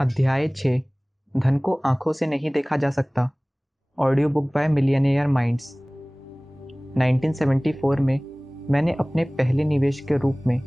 अध्याय छः। धन को आँखों से नहीं देखा जा सकता। Audio book by millionaire minds. 1974 में मैंने अपने पहले निवेश के रूप में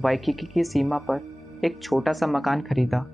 वाइकिकी की सीमा पर एक छोटा सा मकान खरीदा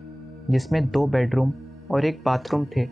जिसमें दो बेडरूम और एक बाथरूम थे।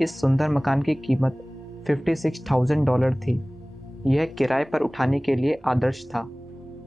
इस सुंदर मकान की कीमत 56,000 डॉलर थी। यह किराए पर उठाने के लिए आदर्श था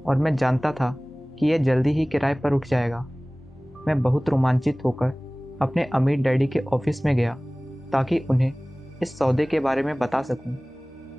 और मैं जानता था कि यह जल्दी ही किराए पर उठ जाएगा। मैं बहुत रोमांचित होकर अपने अमीर डैडी के ऑफ़िस में गया ताकि उन्हें इस सौदे के बारे में बता सकूँ।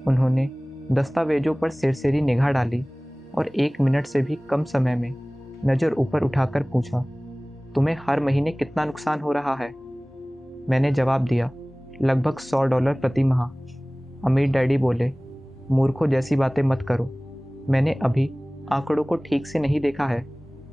उन्होंने दस्तावेजों पर सिरसिरी निगाह डाली और एक मिनट से भी कम समय में नज़र ऊपर उठाकर पूछा, तुम्हें हर महीने कितना नुकसान हो रहा है? मैंने जवाब दिया, लगभग सौ डॉलर प्रति माह। अमीर डैडी बोले, मूर्खों जैसी बातें मत करो। मैंने अभी आंकड़ों को ठीक से नहीं देखा है।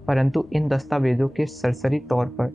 परंतु इन दस्तावेजों के सरसरी तौर पर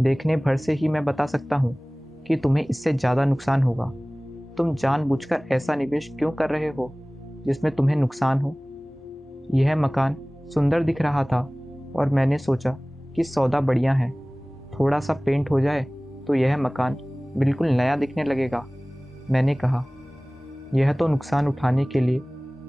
देखने भर से ही मैं बता सकता हूँ कि तुम्हें इससे ज़्यादा नुकसान होगा। तुम जानबूझकर ऐसा निवेश क्यों कर रहे हो, जिसमें तुम्हें नुकसान हो? यह मकान सुंदर दिख रहा था और मैंने सोचा कि सौदा बढ़िया है। थोड़ा सा पेंट हो जाए तो यह मकान बिल्कुल नया दिखने लगेगा। मैंने कहा, यह तो नुकसान उठाने के लिए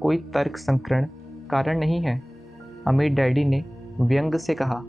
कोई तर्क संकरण कारण नहीं है। अमीर डैडी ने व्यंग से कहा,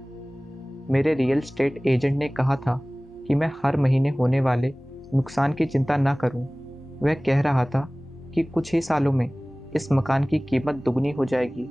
मेरे रियल स्टेट एजेंट ने कहा था कि मैं हर महीने होने वाले नुकसान की चिंता ना करूँ। वह कह रहा था कि कुछ ही सालों में इस मकान की कीमत दुगनी हो जाएगी।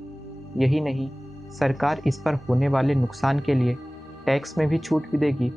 यही नहीं, सरकार इस पर होने वाले नुकसान के लिए टैक्स में भी छूट भी देगी।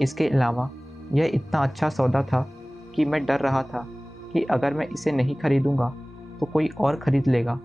इसके अलावा, यह इतना अच्छा सौदा था कि मैं डर रहा था कि अगर मैं इसे नहीं खरीदूँगा तो कोई और खरीद लेगा।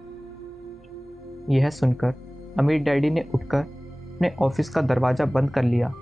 यह सुनकर अमीर डैडी ने उठकर अपने ऑफ़िस का दरवाज़ा बंद कर लिया।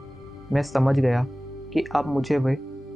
मैं समझ गया कि अब मुझे वह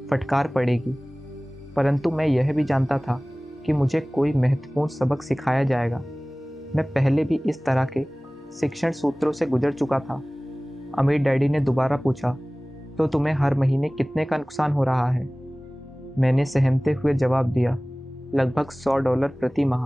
फटकार पड़ेगी, परंतु मैं यह भी जानता था कि मुझे कोई महत्वपूर्ण सबक सिखाया जाएगा। मैं पहले भी इस तरह के शिक्षण सूत्रों से गुजर चुका था। अमीर डैडी ने दोबारा पूछा तो तुम्हें हर महीने कितने का नुकसान हो रहा है? मैंने सहमते हुए जवाब दिया, लगभग सौ डॉलर प्रति माह।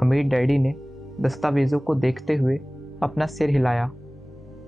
अमीर डैडी ने दस्तावेज़ों को देखते हुए अपना सिर हिलाया।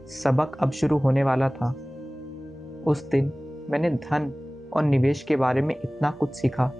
सबक अब शुरू होने वाला था। उस दिन मैंने धन और निवेश के बारे में इतना कुछ सीखा,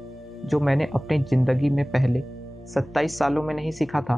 जो मैंने अपनी ज़िंदगी में पहले 27 सालों में नहीं सीखा था।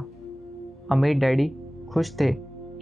अमीर डैडी खुश थे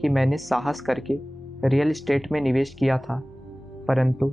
कि मैंने साहस करके रियल इस्टेट में निवेश किया था, परंतु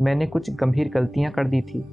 मैंने कुछ गंभीर गलतियाँ कर दी थी,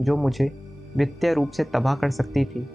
जो मुझे वित्तीय रूप से तबाह कर सकती थी।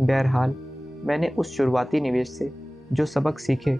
बहरहाल, मैंने उस शुरुआती निवेश से जो सबक सीखे,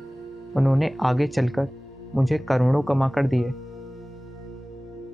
उन्होंने आगे चलकर मुझे करोड़ों कमा कर दिए।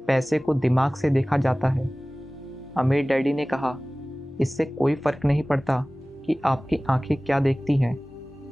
पैसे को दिमाग से देखा जाता है। अमीर डैडी ने कहा, इससे कोई फ़र्क नहीं पड़ता कि आपकी आँखें क्या देखती हैं।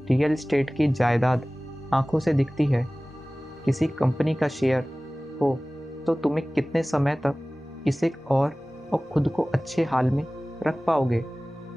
रियल स्टेट की जायदाद आँखों से दिखती है। किसी कंपनी का शेयर हो तो तुम्हें कितने समय तक इसे और और खुद को अच्छे हाल में रख पाओगे?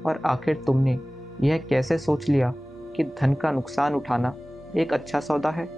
और आखिर तुमने यह कैसे सोच लिया? कि धन का नुकसान उठाना एक अच्छा सौदा है।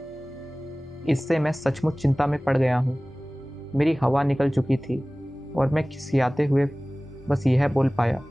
इससे मैं सचमुच चिंता में पड़ गया हूँ। मेरी हवा निकल चुकी थी और मैं खिसियाते हुए बस यह बोल पाया,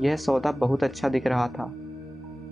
यह सौदा बहुत अच्छा दिख रहा था।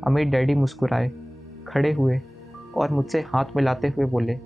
अमीर डैडी मुस्कुराए, खड़े हुए और मुझसे हाथ मिलाते हुए बोले,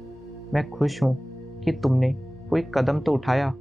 मैं खुश हूँ कि तुमने कोई कदम तो उठाया।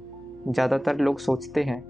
ज़्यादातर लोग सोचते हैं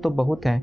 तो बहुत हैं,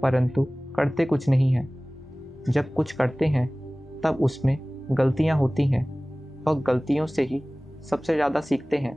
परंतु करते कुछ नहीं हैं। जब कुछ करते हैं तब उसमें गलतियाँ होती हैं और गलतियों से ही सबसे ज़्यादा सीखते हैं।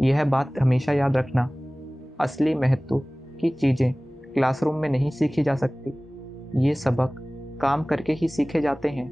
यह बात हमेशा याद रखना असली महत्व की चीज़ें क्लासरूम में नहीं सीखी जा सकती। ये सबक काम करके ही सीखे जाते हैं।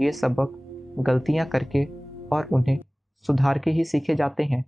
ये सबक गलतियाँ करके और उन्हें सुधार के ही सीखे जाते हैं।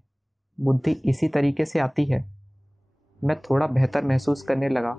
बुद्धि इसी तरीके से आती है। मैं थोड़ा बेहतर महसूस करने लगा।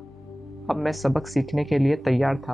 अब मैं सबक सीखने के लिए तैयार था।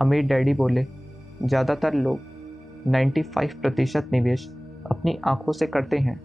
अमीर डैडी बोले ज़्यादातर लोग 95 प्रतिशत निवेश अपनी आँखों से करते हैं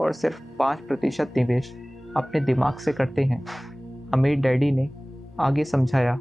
और सिर्फ़ पाँच प्रतिशत निवेश अपने दिमाग से करते हैं। अमीर डैडी ने आगे समझाया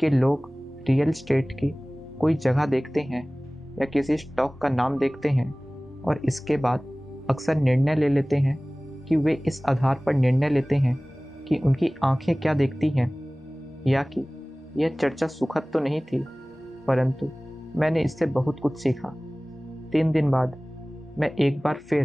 कि लोग रियल स्टेट की कोई जगह देखते हैं या किसी स्टॉक का नाम देखते हैं और इसके बाद अक्सर निर्णय ले लेते हैं कि वे इस आधार पर निर्णय लेते हैं कि उनकी आँखें क्या देखती हैं या कि यह चर्चा सुखद तो नहीं थी, परंतु मैंने इससे बहुत कुछ सीखा। तीन दिन बाद मैं एक बार फिर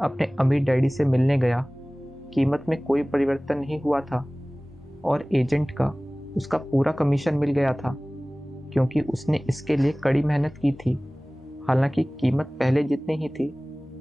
अपने अमीर डैडी से मिलने गया। कीमत में कोई परिवर्तन नहीं हुआ था और एजेंट का उसका पूरा कमीशन मिल गया था, क्योंकि उसने इसके लिए कड़ी मेहनत की थी। हालाँकि कीमत पहले जितनी ही थी,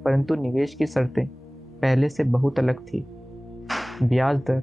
परंतु निवेश की शर्तें पहले से बहुत अलग थी। ब्याज दर,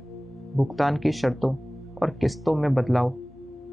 भुगतान की शर्तों और किस्तों में बदलाव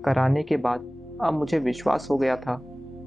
कराने के बाद अब मुझे विश्वास हो गया था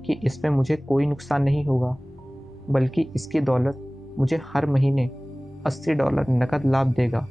कि इसमें मुझे कोई नुकसान नहीं होगा, बल्कि इसकी दौलत मुझे हर महीने 80 डॉलर नकद लाभ देगा।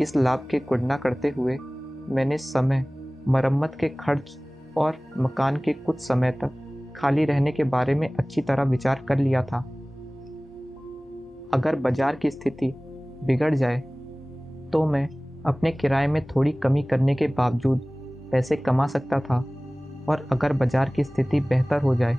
इस लाभ के गुणना करते हुए मैंने समय, मरम्मत के खर्च और मकान के कुछ समय तक खाली रहने के बारे में अच्छी तरह विचार कर लिया था। अगर बाज़ार की स्थिति बिगड़ जाए तो मैं अपने किराए में थोड़ी कमी करने के बावजूद पैसे कमा सकता था। और अगर बाज़ार की स्थिति बेहतर हो जाए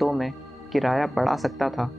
तो मैं किराया बढ़ा सकता था।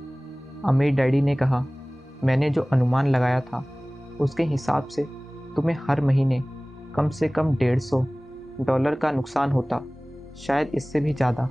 अमीर डैडी ने कहा, मैंने जो अनुमान लगाया था, उसके हिसाब से तुम्हें हर महीने कम से कम डेढ़ सौ डॉलर का नुकसान होता, शायद इससे भी ज़्यादा।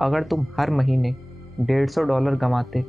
अगर तुम हर महीने डेढ़ सौ डॉलर गंवाते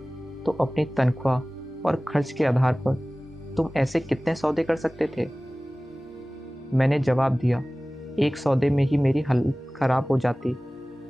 तो अपनी तनख्वाह और खर्च के आधार पर तुम ऐसे कितने सौदे कर सकते थे? मैंने जवाब दिया एक सौदे में ही मेरी हालत ख़राब हो जाती।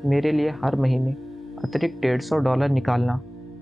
मेरे लिए हर महीने अतिरिक्त डेढ़ सौ डॉलर निकालना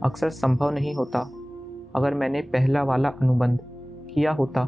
अक्सर संभव नहीं होता। अगर मैंने पहला वाला अनुबंध किया होता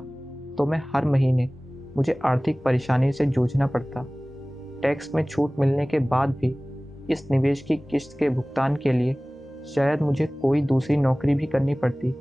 तो मैं हर महीने मुझे आर्थिक परेशानी से जूझना पड़ता। टैक्स में छूट मिलने के बाद भी इस निवेश की किस्त के भुगतान के लिए शायद मुझे कोई दूसरी नौकरी भी करनी पड़ती।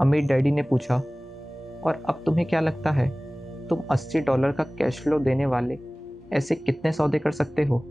अमीर डैडी ने पूछा, और अब तुम्हें क्या लगता है? तुम 80 डॉलर का कैश फ्लो देने वाले ऐसे कितने सौदे कर सकते हो?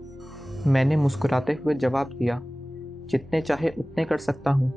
मैंने मुस्कुराते हुए जवाब दिया, जितने चाहे उतने कर सकता हूँ।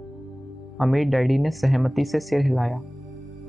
अमीर डैडी ने सहमति से सिर हिलाया,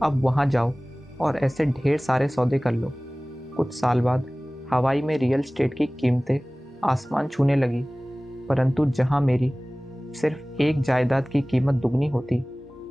अब वहाँ जाओ और ऐसे ढेर सारे सौदे कर लो। कुछ साल बाद हवाई में रियल स्टेट की कीमतें आसमान छूने लगी, परंतु जहाँ मेरी सिर्फ़ एक जायदाद की कीमत दुगनी होती,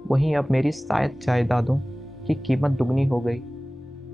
वहीं अब मेरी शायद जायदादों की कीमत दुगनी हो गई।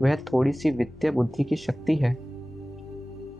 वह थोड़ी सी वित्तीय बुद्धि की शक्ति है।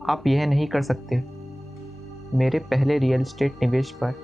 आप यह नहीं कर सकते। मेरे पहले रियल एस्टेट निवेश पर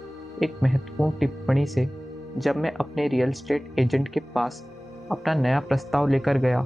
एक महत्वपूर्ण टिप्पणी से जब मैं अपने रियल एस्टेट एजेंट के पास अपना नया प्रस्ताव लेकर गया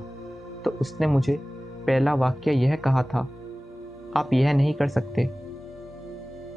तो उसने मुझे पहला वाक्य यह कहा था, आप यह नहीं कर सकते।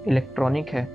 इलेक्ट्रॉनिक है,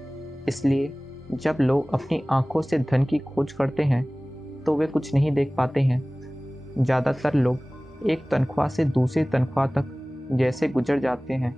इसलिए जब लोग अपनी आँखों से धन की खोज करते हैं तो वे कुछ नहीं देख पाते हैं। ज़्यादातर लोग एक तनख्वाह से दूसरी तनख्वाह तक जैसे गुजर जाते हैं।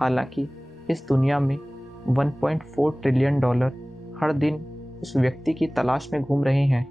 हालाँकि इस दुनिया में 1.4 ट्रिलियन डॉलर हर दिन उस व्यक्ति की तलाश में घूम रहे हैं,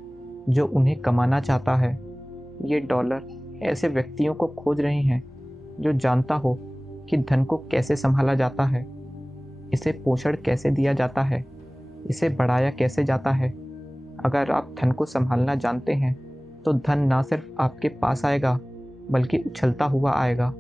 जो उन्हें कमाना चाहता है। ये डॉलर ऐसे व्यक्तियों को खोज रहे हैं, जो जानता हो कि धन को कैसे संभाला जाता है। इसे पोषण कैसे दिया जाता है? इसे बढ़ाया कैसे जाता है? अगर आप धन को संभालना जानते हैं तो धन ना सिर्फ़ आपके पास आएगा बल्कि उछलता हुआ आएगा।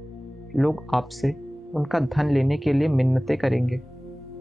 लोग आपसे उनका धन लेने के लिए मिन्नतें करेंगे।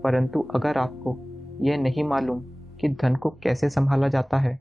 परंतु अगर आपको यह नहीं मालूम कि धन को कैसे संभाला जाता है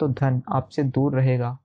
तो धन आपसे दूर रहेगा।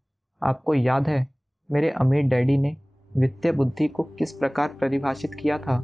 आपको याद है, मेरे अमीर डैडी ने वित्तीय बुद्धि को किस प्रकार परिभाषित किया था?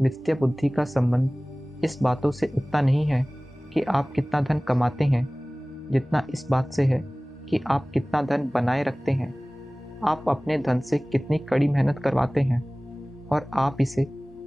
वित्तीय बुद्धि का संबंध इस बातों से उतना नहीं है कि आप कितना धन कमाते हैं, जितना इस बात से है कि आप कितना धन बनाए रखते हैं। आप अपने धन से कितनी कड़ी मेहनत करवाते हैं और आप इसे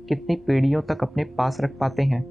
कितनी पीढ़ियों तक अपने पास रख पाते हैं।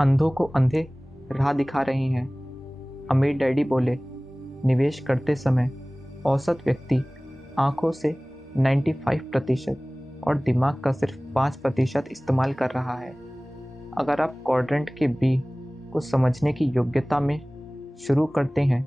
अंधों को अंधे राह दिखा रहे हैं। अमीर डैडी बोले, निवेश करते समय औसत व्यक्ति आँखों से 95 प्रतिशत और दिमाग का सिर्फ़ 5 प्रतिशत इस्तेमाल कर रहा है। अगर आप क्वाड्रेंट के बी को समझने की योग्यता में शुरू करते हैं,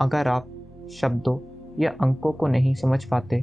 अगर आप शब्दों या अंकों को नहीं समझ पाते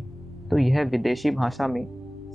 तो यह विदेशी भाषा में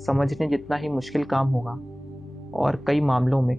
समझने जितना ही मुश्किल काम होगा। और कई मामलों में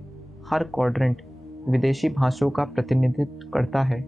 हर क्वाड्रेंट विदेशी भाषाओं का प्रतिनिधित्व करता है।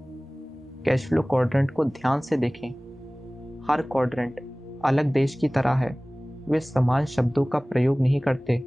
कैश फ्लो क्वाड्रेंट को ध्यान से देखें। हर क्वाड्रेंट अलग देश की तरह है। वे समान शब्दों का प्रयोग नहीं करते।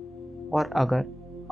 और अगर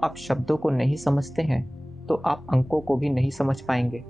आप शब्दों को नहीं समझते हैं तो आप अंकों को भी नहीं समझ पाएँगे।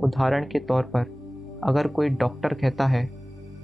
उदाहरण के तौर पर अगर कोई डॉक्टर कहता है,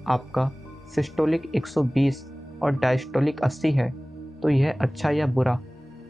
आपका सिस्टोलिक 120 और डायस्टोलिक 80 है तो यह अच्छा या बुरा?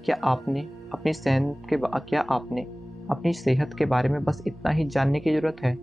क्या आपने अपनी सहन के क्या आपने अपनी सेहत के बारे में बस इतना ही जानने की ज़रूरत है?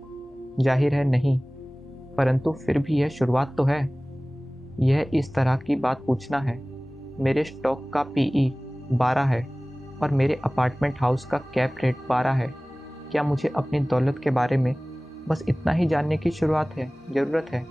ज़ाहिर है नहीं, परंतु फिर भी यह शुरुआत तो है। यह इस तरह की बात पूछना है। मेरे स्टॉक का पीई बारह है और मेरे अपार्टमेंट हाउस का कैप रेट बारह है। क्या मुझे अपनी दौलत के बारे में बस इतना ही जानने की शुरुआत है, ज़रूरत है।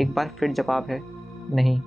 एक बार फिर जवाब है, नहीं।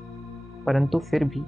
परंतु फिर भी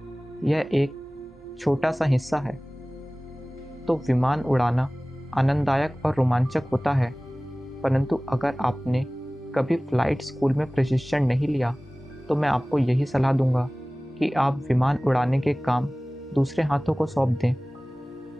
यह एक छोटा सा हिस्सा है। तो विमान उड़ाना आनंददायक और रोमांचक होता है। परंतु अगर आपने कभी फ़्लाइट स्कूल में प्रशिक्षण नहीं लिया तो मैं आपको यही सलाह दूँगा कि आप विमान उड़ाने के काम दूसरे हाथों को सौंप दें।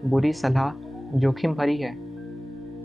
बुरी सलाह जोखिम भरी है।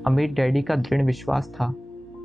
अमीर डैडी का दृढ़ विश्वास था।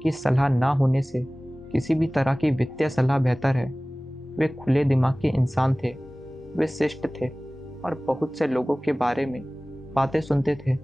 कि सलाह ना होने से किसी भी तरह की वित्तीय सलाह बेहतर है। वे खुले दिमाग के इंसान थे। वे शिष्ट थे और बहुत से लोगों के बारे में बातें सुनते थे।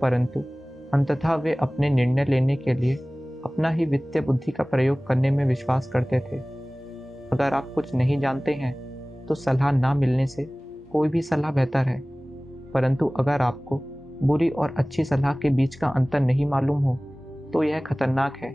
परंतु अंततः वे अपने निर्णय लेने के लिए अपना ही वित्तीय बुद्धि का प्रयोग करने में विश्वास करते थे। अगर आप कुछ नहीं जानते हैं तो सलाह ना मिलने से कोई भी सलाह बेहतर है। परंतु अगर आपको बुरी और अच्छी सलाह के बीच का अंतर नहीं मालूम हो तो यह खतरनाक है।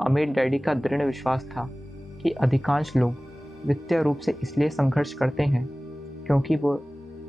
अमीर डैडी का दृढ़ विश्वास था कि अधिकांश लोग वित्तीय रूप से इसलिए संघर्ष करते हैं क्योंकि वो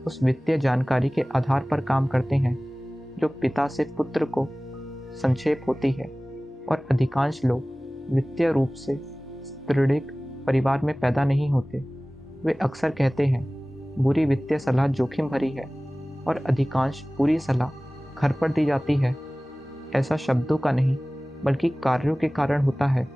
उस वित्तीय जानकारी के आधार पर काम करते हैं, जो पिता से पुत्र को संक्षेप होती है और अधिकांश लोग वित्तीय रूप से दृढ़ परिवार में पैदा नहीं होते। वे अक्सर कहते हैं, बुरी वित्तीय सलाह जोखिम भरी है और अधिकांश बुरी सलाह घर पर दी जाती है। ऐसा शब्दों का नहीं, बल्कि कार्यों के कारण होता है।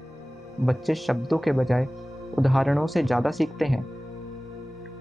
बच्चे शब्दों के बजाय उदाहरणों से ज़्यादा सीखते हैं।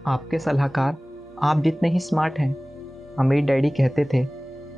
आपके सलाहकार, आप जितने ही स्मार्ट हैं अमीर डैडी कहते थे,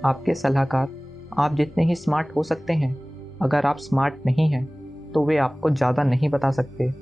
आपके सलाहकार, आप जितने ही स्मार्ट हो सकते हैं। अगर आप स्मार्ट नहीं हैं तो वे आपको ज़्यादा नहीं बता सकते।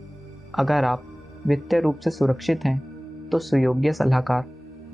अगर आप वित्तीय रूप से सुरक्षित हैं तो सुयोग्य सलाहकार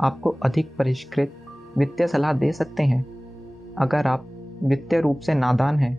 आपको अधिक परिष्कृत वित्तीय सलाह दे सकते हैं। अगर आप वित्तीय रूप से नादान हैं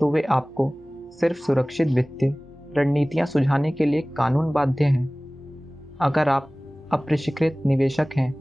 तो वे आपको सिर्फ़ सुरक्षित वित्तीय रणनीतियाँ सुझाने के लिए कानून बाध्य हैं। अगर आप अप्रशिकृत निवेशक हैं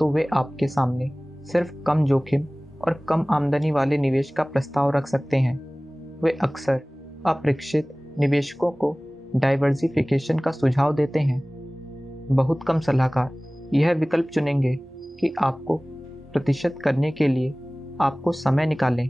तो वे आपके सामने सिर्फ़ कम जोखिम और कम आमदनी वाले निवेश का प्रस्ताव रख सकते हैं। वे अक्सर अप्रशिक्षित निवेशकों को डाइवर्सिफिकेशन का सुझाव देते हैं। बहुत कम सलाहकार यह विकल्प चुनेंगे कि आपको प्रतिशत करने के लिए आपको समय निकालें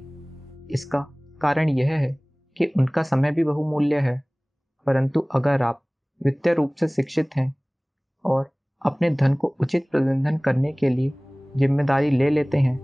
इसका कारण यह है कि उनका समय भी बहुमूल्य है, परंतु अगर आप वित्तीय रूप से शिक्षित हैं और अपने धन को उचित प्रबंधन करने के लिए ज़िम्मेदारी ले लेते हैं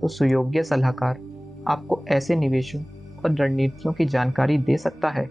तो सुयोग्य सलाहकार आपको ऐसे निवेशों और रणनीतियों की जानकारी दे सकता है,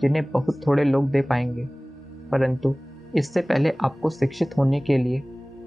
जिन्हें बहुत थोड़े लोग दे पाएँगे। परंतु इससे पहले आपको शिक्षित होने के लिए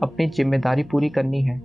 अपनी ज़िम्मेदारी पूरी करनी है।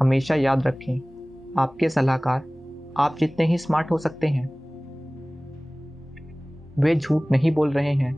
हमेशा याद रखें आपके सलाहकार आप जितने ही स्मार्ट हो सकते हैं। वे झूठ नहीं बोल रहे हैं,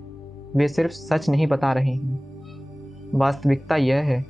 वे सिर्फ़ सच नहीं बता रहे हैं। वास्तविकता यह है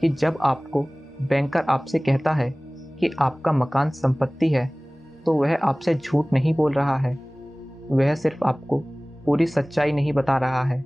कि जब आपको बैंकर आपसे कहता है कि आपका मकान संपत्ति है तो वह आपसे झूठ नहीं बोल रहा है। वह सिर्फ़ आपको पूरी सच्चाई नहीं बता रहा है।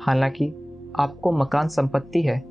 हालाँकि आपको मकान संपत्ति है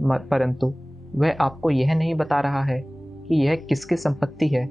परंतु वह आपको यह नहीं बता रहा है कि यह किसकी संपत्ति है?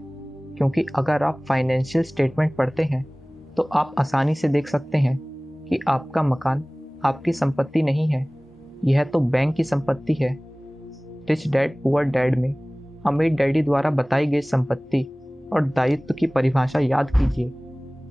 क्योंकि अगर आप फाइनेंशियल स्टेटमेंट पढ़ते हैं तो आप आसानी से देख सकते हैं कि आपका मकान आपकी संपत्ति नहीं है। यह तो बैंक की संपत्ति है। रिच डैड पुअर डैड में अमीर डैडी द्वारा बताई गई संपत्ति और दायित्व की परिभाषा याद कीजिए।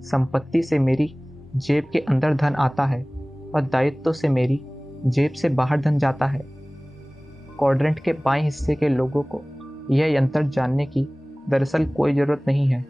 संपत्ति से मेरी जेब के अंदर धन आता है और दायित्व से मेरी जेब से बाहर धन जाता है। क्वाड्रेंट के बाएँ हिस्से के लोगों को यह यंत्र जानने की दरअसल कोई ज़रूरत नहीं है।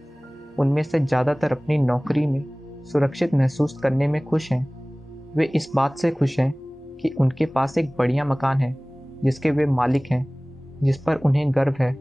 उनमें से ज़्यादातर अपनी नौकरी में सुरक्षित महसूस करने में खुश हैं। वे इस बात से खुश हैं कि उनके पास एक बढ़िया मकान है, जिसके वे मालिक हैं, जिस पर उन्हें गर्व है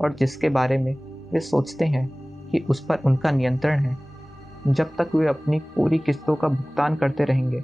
और जिसके बारे में वे सोचते हैं कि उस पर उनका नियंत्रण है। जब तक वे अपनी पूरी किस्तों का भुगतान करते रहेंगे,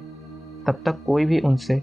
तब तक कोई भी उनसे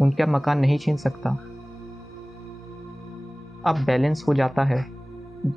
उनका मकान नहीं छीन सकता। अब बैलेंस हो जाता है।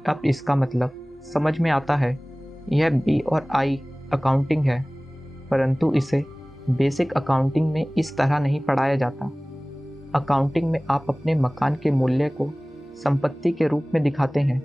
अब इसका मतलब समझ में आता है, यह बी और आई अकाउंटिंग है, परंतु इसे बेसिक अकाउंटिंग में इस तरह नहीं पढ़ाया जाता। अकाउंटिंग में आप अपने मकान के मूल्य को संपत्ति के रूप में दिखाते हैं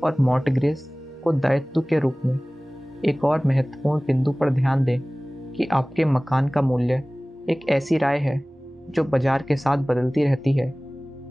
और मॉर्टग्रेज को दायित्व के रूप में। एक और महत्वपूर्ण बिंदु पर ध्यान दें कि आपके मकान का मूल्य एक ऐसी राय है जो बाज़ार के साथ बदलती रहती है।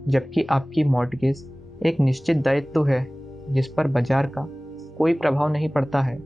जबकि आपकी मॉर्टगेज एक निश्चित दायित्व है, जिस पर बाज़ार का कोई प्रभाव नहीं पड़ता है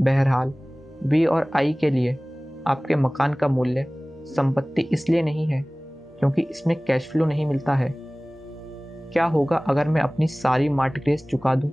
बहरहाल बी और आई के लिए आपके मकान का मूल्य संपत्ति इसलिए नहीं है, क्योंकि इसमें कैश फ्लो नहीं मिलता है क्या होगा अगर मैं अपनी सारी मॉर्टगेज चुका दूँ?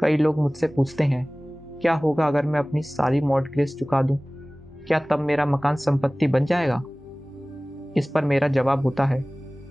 कई लोग मुझसे पूछते हैं, क्या होगा अगर मैं अपनी सारी मॉर्टगेज चुका दूँ? क्या तब मेरा मकान संपत्ति बन जाएगा इस पर मेरा जवाब होता है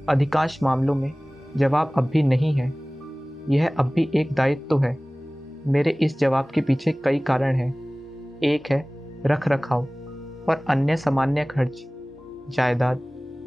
अधिकांश मामलों में जवाब अब भी नहीं है। यह अब भी एक दायित्व तो है। मेरे इस जवाब के पीछे कई कारण हैं। एक है रख रखाव और अन्य सामान्य खर्च। जायदाद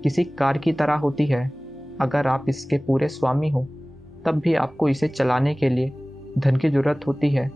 किसी कार की तरह होती है। अगर आप इसके पूरे स्वामी हो, तब भी आपको इसे चलाने के लिए धन की ज़रूरत होती है।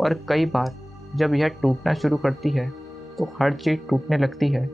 और कई बार जब यह टूटना शुरू करती है तो हर चीज़ टूटने लगती है।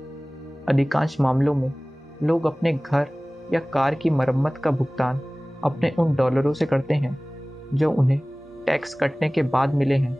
अधिकांश मामलों में लोग अपने घर या कार की मरम्मत का भुगतान अपने उन डॉलरों से करते हैं, जो उन्हें टैक्स कटने के बाद मिले हैं।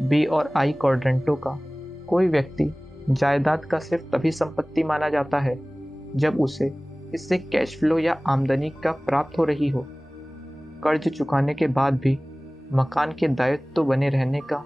बी और आई क्वाड्रेंटो का कोई व्यक्ति जायदाद का सिर्फ़ तभी संपत्ति माना जाता है, जब उसे इससे कैश फ्लो या आमदनी का प्राप्त हो रही हो। कर्ज चुकाने के बाद भी मकान के दायित्व तो बने रहने का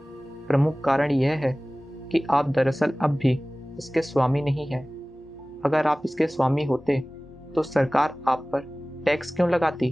प्रमुख कारण यह है कि आप दरअसल अब भी इसके स्वामी नहीं हैं। अगर आप इसके स्वामी होते तो सरकार आप पर टैक्स क्यों लगाती?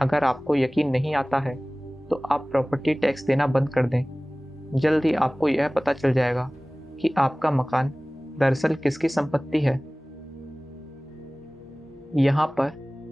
अगर आपको यकीन नहीं आता है तो आप प्रॉपर्टी टैक्स देना बंद कर दें। जल्द ही आपको यह पता चल जाएगा कि आपका मकान दरअसल किसकी संपत्ति है। यहाँ पर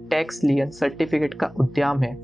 टैक्स लियन सर्टिफिकेट का उद्यम है,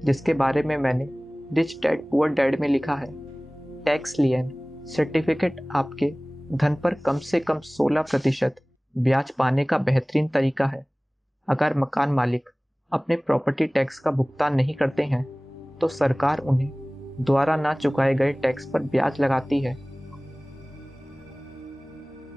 जिसके बारे में मैंने रिच डैड, पुअर डैड में लिखा है। टैक्स लियन सर्टिफिकेट आपके धन पर कम से कम 16 प्रतिशत ब्याज पाने का बेहतरीन तरीका है। अगर मकान मालिक अपने प्रॉपर्टी टैक्स का भुगतान नहीं करते हैं तो सरकार उन्हें द्वारा ना चुकाए गए टैक्स पर ब्याज लगाती है।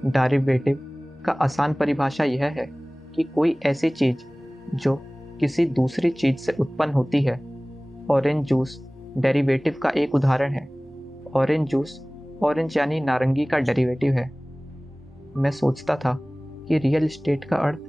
डारिवेटिव का आसान परिभाषा यह है कि कोई ऐसी चीज़ जो किसी दूसरी चीज़ से उत्पन्न होती है। ऑरेंज जूस डेरिवेटिव का एक उदाहरण है। ऑरेंज जूस ऑरेंज यानी नारंगी का डेरिवेटिव है। मैं सोचता था कि रियल स्टेट का अर्थ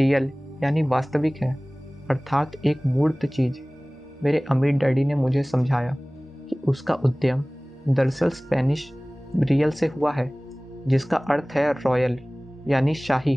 रियल यानी वास्तविक है, अर्थात एक मूर्त चीज़। मेरे अमीर डैडी ने मुझे समझाया कि उसका उद्यम दरअसल स्पेनिश रियल से हुआ है, जिसका अर्थ है रॉयल, यानी शाही।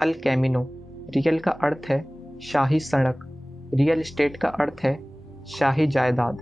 अल कैमिनो, रियल का अर्थ है शाही सड़क, रियल इस्टेट का अर्थ है शाही जायदाद।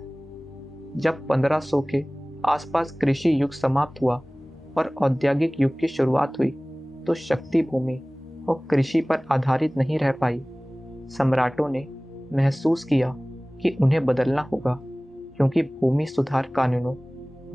जब 1500 के आसपास कृषि युग समाप्त हुआ और औद्योगिक युग की शुरुआत हुई तो शक्ति भूमि और कृषि पर आधारित नहीं रह पाई। सम्राटों ने महसूस किया कि उन्हें बदलना होगा, क्योंकि भूमि सुधार कानूनों,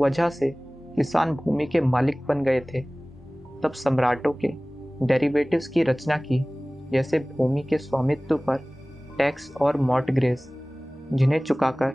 वजह से किसान भूमि के मालिक बन गए थे। तब सम्राटों के डेरिवेटिव्स की रचना की, जैसे भूमि के स्वामित्व पर टैक्स और मॉर्टग्रेज जिन्हें चुकाकर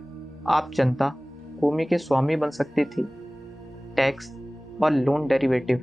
आप जनता भूमि के स्वामी बन सकती थी। टैक्स और लोन डेरिवेटिव,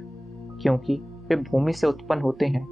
क्योंकि वे भूमि से उत्पन्न होते हैं।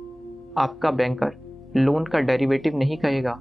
आपका बैंकर लोन का डेरिवेटिव नहीं कहेगा।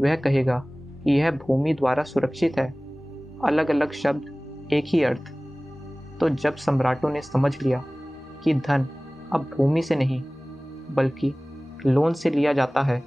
वह कहेगा कि यह भूमि द्वारा सुरक्षित है। अलग अलग शब्द, एक ही अर्थ। तो जब सम्राटों ने समझ लिया कि धन अब भूमि से नहीं, बल्कि लोन से लिया जाता है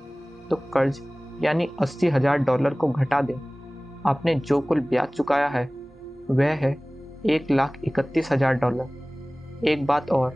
तो कर्ज यानी अस्सी हज़ार डॉलर को घटा दें। आपने जो कुल ब्याज चुकाया है, वह है एक लाख इकतीस हज़ार डॉलर। एक बात और,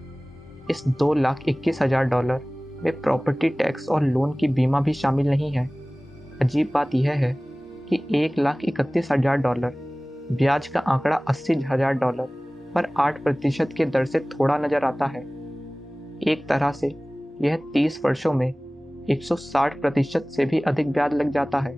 इस दो लाख इक्कीस हज़ार डॉलर में प्रॉपर्टी टैक्स और लोन की बीमा भी शामिल नहीं है। अजीब बात यह है कि एक लाख इकतीस हज़ार डॉलर, ब्याज का आंकड़ा अस्सी हज़ार डॉलर पर आठ प्रतिशत के दर से थोड़ा नज़र आता है। एक तरह से यह तीस वर्षों में 160 प्रतिशत से भी अधिक ब्याज लग जाता है।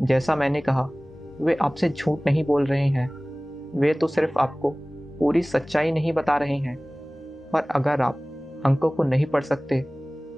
जैसा मैंने कहा, वे आपसे झूठ नहीं बोल रहे हैं। वे तो सिर्फ़ आपको पूरी सच्चाई नहीं बता रहे हैं। पर अगर आप अंकों को नहीं पढ़ सकते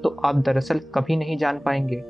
तो आप दरअसल कभी नहीं जान पाएँगे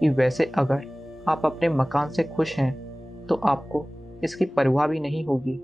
कि वैसे अगर आप अपने मकान से खुश हैं तो आपको इसकी परवाह भी नहीं होगी।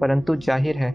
परंतु ज़ाहिर है,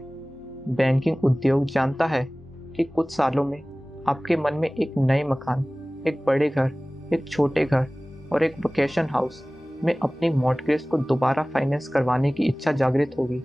बैंकिंग उद्योग जानता है कि कुछ सालों में आपके मन में एक नए मकान, एक बड़े घर, एक छोटे घर और एक वोकेशन हाउस में अपनी मॉडग्रेज को दोबारा फाइनेंस करवाने की इच्छा जागृत होगी।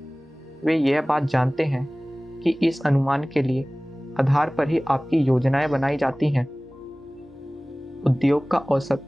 वे यह बात जानते हैं कि इस अनुमान के लिए आधार पर ही आपकी योजनाएँ बनाई जाती हैं। उद्योग का औसत।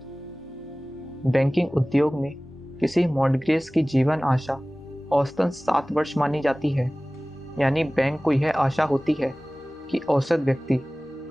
बैंकिंग उद्योग में किसी मॉडग्रेज की जीवन आशा औसतन सात वर्ष मानी जाती है। यानी बैंक को यह आशा होती है कि औसत व्यक्ति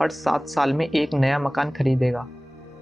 हर सात साल में एक नया मकान खरीदेगा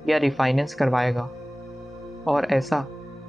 या रिफाइनेंस करवाएगा। और ऐसा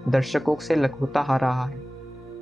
दर्शकों से लखोता आ रहा है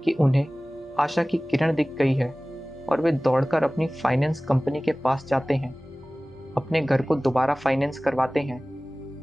कि उन्हें आशा की किरण दिख गई है और वे दौड़कर अपनी फाइनेंस कंपनी के पास जाते हैं। अपने घर को दोबारा फाइनेंस करवाते हैं।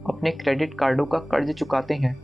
अपने क्रेडिट कार्डों का कर्ज चुकाते हैं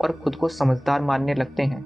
और खुद को समझदार मानने लगते हैं।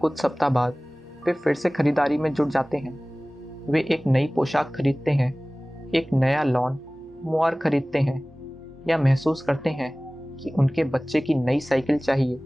कुछ सप्ताह बाद वे फिर से खरीदारी में जुट जाते हैं। वे एक नई पोशाक खरीदते हैं, एक नया लॉन मुआर खरीदते हैं या महसूस करते हैं कि उनके बच्चे की नई साइकिल चाहिए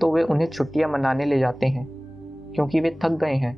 तो वे उन्हें छुट्टियाँ मनाने ले जाते हैं, क्योंकि वे थक गए हैं।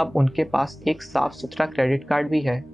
अब उनके पास एक साफ़ सुथरा क्रेडिट कार्ड भी है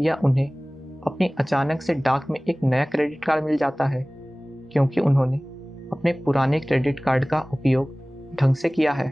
या उन्हें अपनी अचानक से डाक में एक नया क्रेडिट कार्ड मिल जाता है, क्योंकि उन्होंने अपने पुराने क्रेडिट कार्ड का उपयोग ढंग से किया है।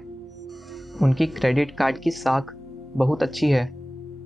उनकी क्रेडिट कार्ड की साख बहुत अच्छी है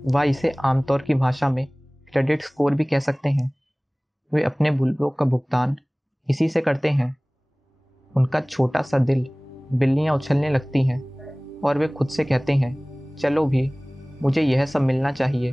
वह इसे आमतौर की भाषा में क्रेडिट स्कोर भी कह सकते हैं। वे अपने बुलबुलों का भुगतान इसी से करते हैं। उनका छोटा सा दिल बिल्लियाँ उछलने लगती हैं और वे खुद से कहते हैं, चलो भी, मुझे यह सब मिलना चाहिए।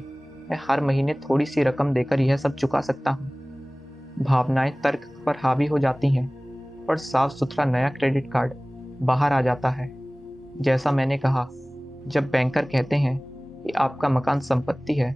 मैं हर महीने थोड़ी सी रकम देकर यह सब चुका सकता हूँ। भावनाएँ तर्क पर हावी हो जाती हैं और साफ़ सुथरा नया क्रेडिट कार्ड बाहर आ जाता है। जैसा मैंने कहा, जब बैंकर कहते हैं कि आपका मकान संपत्ति है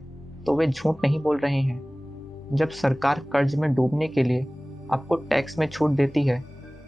तो वे झूठ नहीं बोल रहे हैं। जब सरकार कर्ज में डूबने के लिए आपको टैक्स में छूट देती है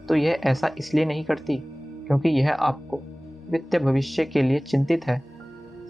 तो यह ऐसा इसलिए नहीं करती क्योंकि यह आपको वित्तीय भविष्य के लिए चिंतित है।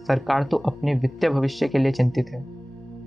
सरकार तो अपने वित्तीय भविष्य के लिए चिंतित है।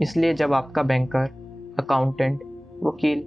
इसलिए जब आपका बैंकर अकाउंटेंट वकील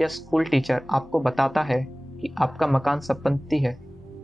या स्कूल टीचर आपको बताता है कि आपका मकान संपत्ति है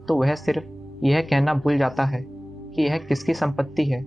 तो वह सिर्फ़ यह कहना भूल जाता है कि यह किसकी संपत्ति है?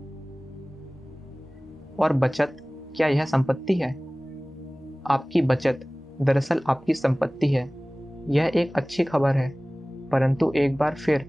और बचत क्या यह संपत्ति है? आपकी बचत दरअसल आपकी संपत्ति है, यह एक अच्छी खबर है, परंतु एक बार फिर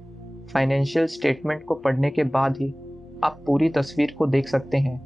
फाइनेंशियल स्टेटमेंट को पढ़ने के बाद ही आप पूरी तस्वीर को देख सकते हैं।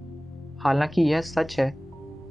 हालाँकि यह सच है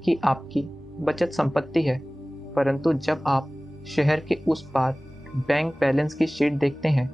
कि आपकी बचत संपत्ति है, परंतु जब आप शहर के उस पार बैंक बैलेंस की शीट देखते हैं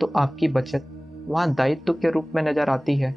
तो आपकी बचत वहाँ दायित्व के रूप में नज़र आती है।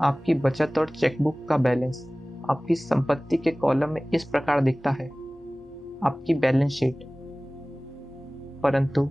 आपकी बचत और चेकबुक का बैलेंस आपकी संपत्ति के कॉलम में इस प्रकार दिखता है। आपकी बैलेंस शीट। परंतु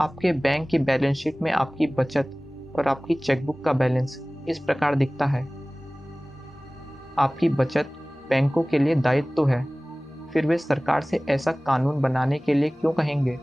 आपके बैंक की बैलेंस शीट में आपकी बचत और आपकी चेकबुक का बैलेंस इस प्रकार दिखता है। आपकी बचत बैंकों के लिए दायित्व तो है। फिर वे सरकार से ऐसा कानून बनाने के लिए क्यों कहेंगे,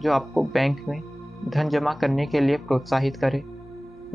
जो आपको बैंक में धन जमा करने के लिए प्रोत्साहित करे?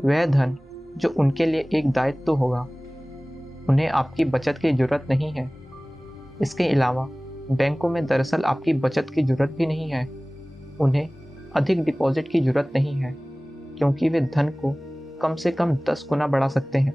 वह धन जो उनके लिए एक दायित्व तो होगा, उन्हें आपकी बचत की ज़रूरत नहीं है। इसके अलावा, बैंकों में दरअसल आपकी बचत की ज़रूरत भी नहीं है। उन्हें अधिक डिपॉजिट की ज़रूरत नहीं है, क्योंकि वे धन को कम से कम दस गुना बढ़ा सकते हैं।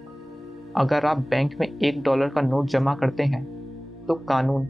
अगर आप बैंक में एक डॉलर का नोट जमा करते हैं तो कानून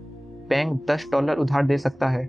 बैंक दस डॉलर उधार दे सकता है,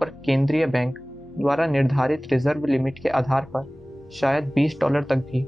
पर केंद्रीय बैंक द्वारा निर्धारित रिज़र्व लिमिट के आधार पर शायद बीस डॉलर तक भी।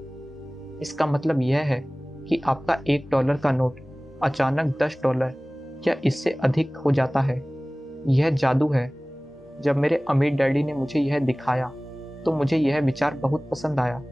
इसका मतलब यह है कि आपका एक डॉलर का नोट अचानक दस डॉलर या इससे अधिक हो जाता है। यह जादू है। जब मेरे अमीर डैडी ने मुझे यह दिखाया तो मुझे यह विचार बहुत पसंद आया।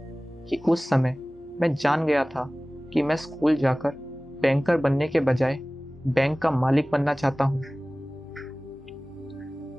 कि उस समय मैं जान गया था कि मैं स्कूल जाकर बैंकर बनने के बजाय बैंक का मालिक बनना चाहता हूँ।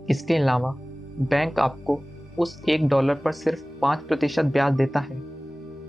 इसके अलावा बैंक आपको उस एक डॉलर पर सिर्फ़ पाँच प्रतिशत ब्याज देता है।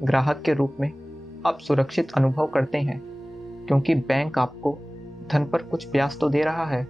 ग्राहक के रूप में आप सुरक्षित अनुभव करते हैं, क्योंकि बैंक आपको धन पर कुछ ब्याज तो दे रहा है।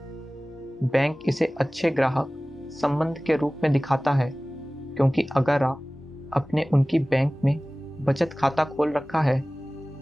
बैंक इसे अच्छे ग्राहक संबंध के रूप में दिखाता है, क्योंकि अगर आप अपने उनकी बैंक में बचत खाता खोल रखा है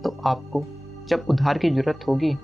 तो आपको जब उधार की ज़रूरत होगी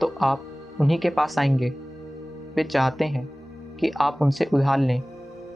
तो आप उन्हीं के पास आएँगे। वे चाहते हैं कि आप उनसे उधार लें,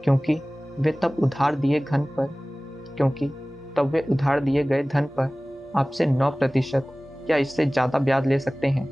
क्योंकि वे तब उधार दिए धन पर, क्योंकि तब वे उधार दिए गए धन पर आपसे नौ प्रतिशत या इससे ज़्यादा ब्याज ले सकते हैं।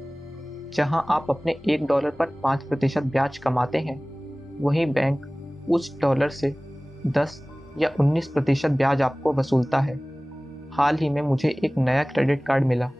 जहाँ आप अपने एक डॉलर पर पाँच प्रतिशत ब्याज कमाते हैं, वहीं बैंक उस डॉलर से 10 या 19 प्रतिशत ब्याज आपको वसूलता है। हाल ही में मुझे एक नया क्रेडिट कार्ड मिला,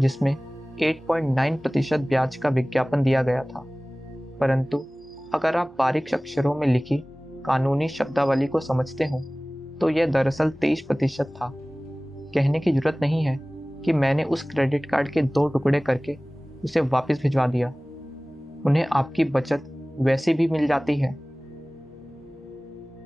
जिसमें 8.9 प्रतिशत ब्याज का विज्ञापन दिया गया था। परंतु अगर आप बारीक अक्षरों में लिखी कानूनी शब्दावली को समझते हो तो यह दरअसल 23 प्रतिशत था। कहने की ज़रूरत नहीं है कि मैंने उस क्रेडिट कार्ड के दो टुकड़े करके उसे वापस भिजवा दिया। उन्हें आपकी बचत वैसे भी मिल जाती है।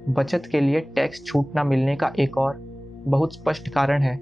बचत के लिए टैक्स छूट ना मिलने का एक और बहुत स्पष्ट कारण है।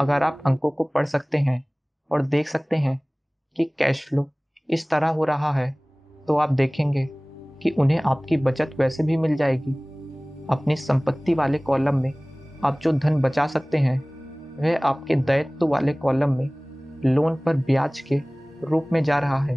अगर आप अंकों को पढ़ सकते हैं और देख सकते हैं कि कैश फ्लो इस तरह हो रहा है तो आप देखेंगे कि उन्हें आपकी बचत वैसे भी मिल जाएगी। अपनी संपत्ति वाले कॉलम में आप जो धन बचा सकते हैं, वह आपके दायित्व वाले कॉलम में लोन पर ब्याज के रूप में जा रहा है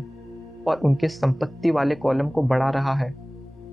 और उनके संपत्ति वाले कॉलम को बढ़ा रहा है।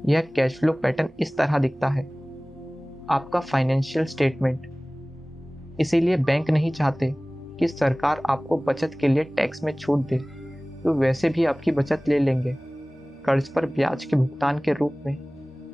यह कैश फ्लो पैटर्न इस तरह दिखता है। आपका फाइनेंशियल स्टेटमेंट इसीलिए बैंक नहीं चाहते कि सरकार आपको बचत के लिए टैक्स में छूट दे तो वैसे भी आपकी बचत ले लेंगे। कर्ज पर ब्याज के भुगतान के रूप में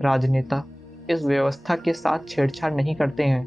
राजनेता इस व्यवस्था के साथ छेड़छाड़ नहीं करते हैं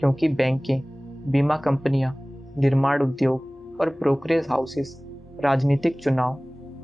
क्योंकि बैंकें बीमा कंपनियाँ, निर्माण उद्योग और ब्रोकरेज हाउसेस राजनीतिक चुनाव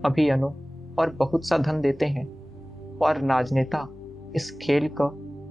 अभियानों और बहुत सा धन देते हैं और राजनेता इस खेल को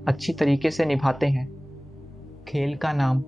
अच्छी तरीके से निभाते हैं। खेल का नाम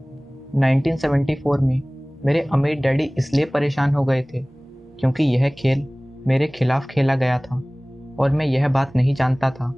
1974 में मेरे अमीर डैडी इसलिए परेशान हो गए थे क्योंकि यह खेल मेरे खिलाफ खेला गया था और मैं यह बात नहीं जानता था।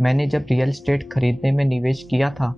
मैंने जब रियल स्टेट खरीदने में निवेश किया था,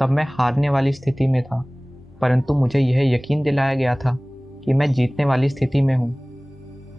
तब मैं हारने वाली स्थिति में था, परंतु मुझे यह यकीन दिलाया गया था कि मैं जीतने वाली स्थिति में हूँ।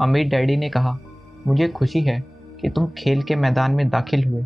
अमीर डैडी ने कहा, मुझे खुशी है कि तुम खेल के मैदान में दाखिल हुए,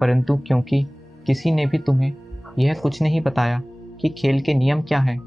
परंतु क्योंकि किसी ने भी तुम्हें यह कुछ नहीं बताया कि खेल के नियम क्या हैं?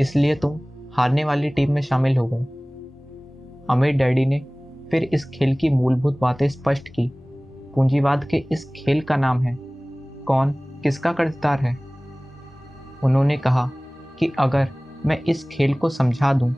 इसलिए तुम हारने वाली टीम में शामिल हो गए। अमीर डैडी ने फिर इस खेल की मूलभूत बातें स्पष्ट की। पूंजीवाद के इस खेल का नाम है। कौन किसका कर्जदार है? उन्होंने कहा कि अगर मैं इस खेल को समझा दूँ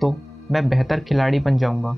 तो मैं बेहतर खिलाड़ी बन जाऊँगा।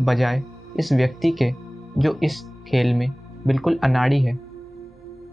बजाय इस व्यक्ति के, जो इस खेल में बिल्कुल अनाड़ी है।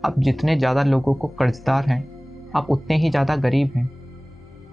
अब जितने ज़्यादा लोगों को कर्जदार हैं आप उतने ही ज़्यादा गरीब हैं।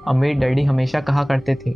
अमीर डैडी हमेशा कहा करते थे,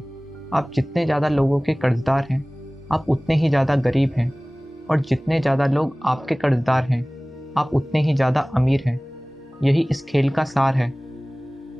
आप जितने ज़्यादा लोगों के कर्जदार हैं, आप उतने ही ज़्यादा गरीब हैं। और जितने ज़्यादा लोग आपके कर्जदार हैं, आप उतने ही ज़्यादा अमीर हैं। यही इस खेल का सार है।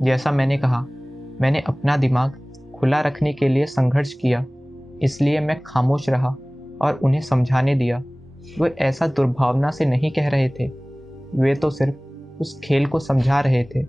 जैसा मैंने कहा, मैंने अपना दिमाग खुला रखने के लिए संघर्ष किया, इसलिए मैं खामोश रहा और उन्हें समझाने दिया। वे ऐसा दुर्भावना से नहीं कह रहे थे। वे तो सिर्फ़ उस खेल को समझा रहे थे।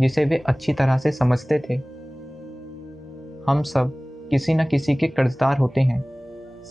जिसे वे अच्छी तरह से समझते थे। हम सब किसी न किसी के कर्जदार होते हैं।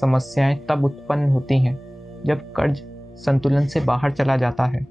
समस्याएँ तब उत्पन्न होती हैं जब कर्ज संतुलन से बाहर चला जाता है।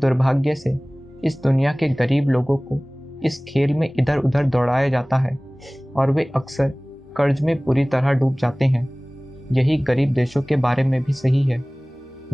दुर्भाग्य से इस दुनिया के गरीब लोगों को इस खेल में इधर उधर दौड़ाया जाता है और वे अक्सर कर्ज में पूरी तरह डूब जाते हैं। यही गरीब देशों के बारे में भी सही है।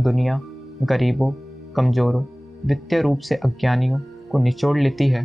दुनिया गरीबों, कमज़ोरों, वित्तीय रूप से अज्ञानियों को निचोड़ लेती है।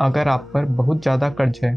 अगर आप पर बहुत ज़्यादा कर्ज है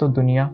तो दुनिया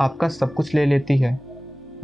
आपका सब कुछ ले लेती है।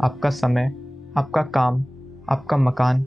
आपका समय, आपका काम, आपका मकान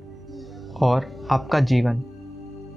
और आपका जीवन।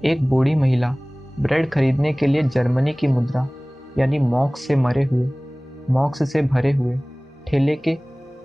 एक बूढ़ी महिला ब्रेड खरीदने के लिए जर्मनी की मुद्रा, यानी मॉक्स से मरे हुए, मॉक्स से भरे हुए ठेले के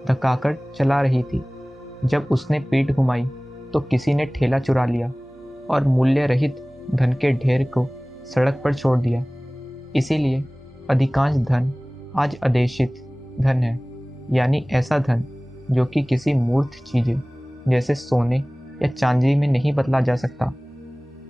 धकाकर चला रही थी। जब उसने पीठ घुमाई तो किसी ने ठेला चुरा लिया और मूल्य रहित धन के ढेर को सड़क पर छोड़ दिया। इसीलिए अधिकांश धन आज अदेशित धन है, यानी ऐसा धन जो कि किसी मूर्त चीज़ें, जैसे सोने या चांदी में नहीं बदला जा सकता।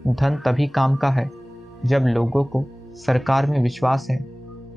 धन तभी काम का है जब लोगों को सरकार में विश्वास है,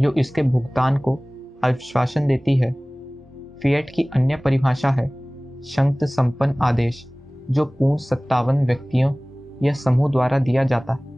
जो इसके भुगतान को आश्वासन देती है। फिएट की अन्य परिभाषा है शंक्त संपन्न आदेश, जो पूर्ण सत्तावन व्यक्तियों या समूह द्वारा दिया जाता है।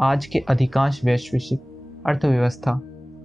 आज के अधिकांश वैश्विक अर्थव्यवस्था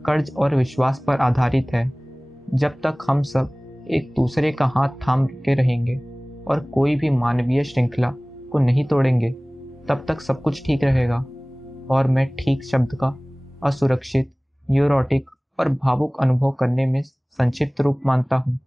कर्ज और विश्वास पर आधारित है। जब तक हम सब एक दूसरे का हाथ थाम के रहेंगे और कोई भी मानवीय श्रृंखला को नहीं तोड़ेंगे, तब तक सब कुछ ठीक रहेगा। और मैं ठीक शब्द का असुरक्षित, न्यूरोटिक और भावुक अनुभव करने में संक्षिप्त रूप मानता हूँ।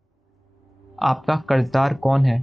आपका कर्जदार कौन है?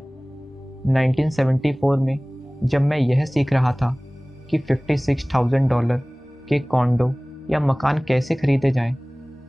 1974 में जब मैं यह सीख रहा था कि 56,000 डॉलर के कॉन्डो या मकान कैसे खरीदे जाएँ,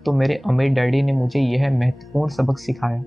तो मेरे अमीर डैडी ने मुझे यह महत्वपूर्ण सबक सिखाया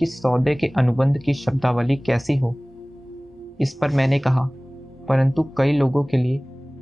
कि सौदे के अनुबंध की शब्दावली कैसी हो। इस पर मैंने कहा परंतु कई लोगों के लिए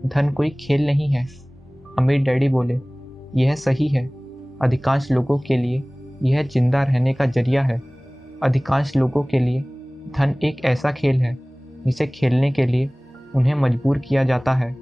धन कोई खेल नहीं है। अमीर डैडी बोले यह सही है। अधिकांश लोगों के लिए यह ज़िंदा रहने का ज़रिया है। अधिकांश लोगों के लिए धन एक ऐसा खेल है जिसे खेलने के लिए उन्हें मजबूर किया जाता है।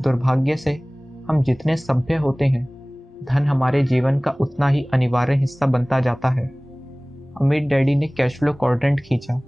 दुर्भाग्य से हम जितने सभ्य होते हैं, धन हमारे जीवन का उतना ही अनिवार्य हिस्सा बनता जाता है। अमीर डैडी ने कैश फ्लो खींचा।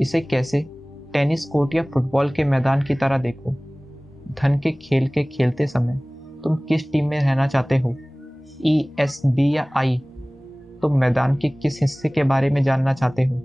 इसे कैसे? टेनिस कोर्ट या फुटबॉल के मैदान की तरह देखो। धन के खेल के खेलते समय तुम किस टीम में रहना चाहते हो? ई, एस, बी या आई? तुम मैदान के किस हिस्से के बारे में जानना चाहते हो?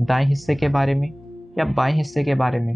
दाएँ हिस्से के बारे में? या बाएँ हिस्से के बारे में।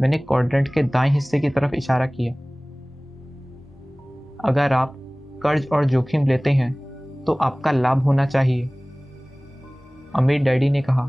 मैंने क्वाड्रेंट के दाएँ हिस्से की तरफ़ इशारा किया। अगर आप कर्ज और जोखिम लेते हैं तो आपका लाभ होना चाहिए। अमीर डैडी ने कहा,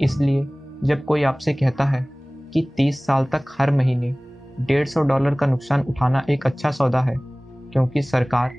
इसलिए जब कोई आपसे कहता है कि 30 साल तक हर महीने डेढ़ सौ डॉलर का नुकसान उठाना एक अच्छा सौदा है, क्योंकि सरकार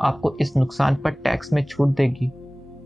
आपको इस नुकसान पर टैक्स में छूट देगी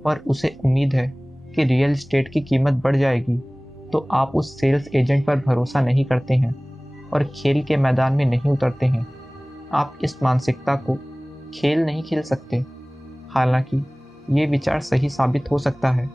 और उसे उम्मीद है कि रियल स्टेट की कीमत बढ़ जाएगी। तो आप उस सेल्स एजेंट पर भरोसा नहीं करते हैं और खेल के मैदान में नहीं उतरते हैं। आप इस मानसिकता को खेल नहीं खेल सकते। हालाँकि ये विचार सही साबित हो सकता है,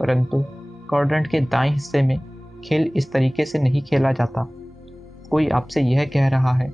परंतु क्वाड्रेंट के दाएँ हिस्से में खेल इस तरीके से नहीं खेला जाता। कोई आपसे यह कह रहा है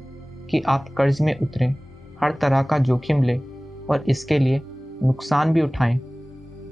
कि आप कर्ज में उतरें, हर तरह का जोखिम लें और इसके लिए नुकसान भी उठाएँ।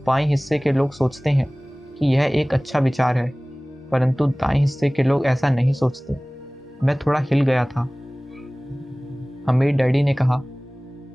बाएँ हिस्से के लोग सोचते हैं कि यह एक अच्छा विचार है। परंतु दाएँ हिस्से के लोग ऐसा नहीं सोचते। मैं थोड़ा हिल गया था। अमीर डैडी ने कहा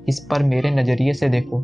इस पर मेरे नज़रिए से देखो।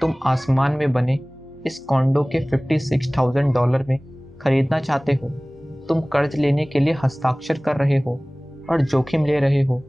तुम आसमान में बने इस कॉन्डो के 56,000 डॉलर में खरीदना चाहते हो। तुम कर्ज लेने के लिए हस्ताक्षर कर रहे हो और जोखिम ले रहे हो।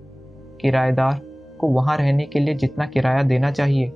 किराएदार को वहाँ रहने के लिए जितना किराया देना चाहिए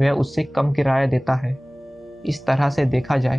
वह उससे कम किराया देता है। इस तरह से देखा जाए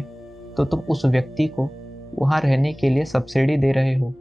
तो तुम उस व्यक्ति को वहाँ रहने के लिए सब्सिडी दे रहे हो।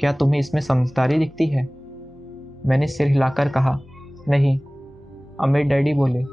क्या तुम्हें इसमें समझदारी दिखती है? मैंने सिर हिलाकर कहा, नहीं। अमीर डैडी बोले,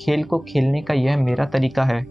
खेल को खेलने का यह मेरा तरीका है।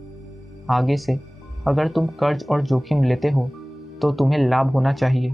आगे से अगर तुम कर्ज और जोखिम लेते हो तो तुम्हें लाभ होना चाहिए।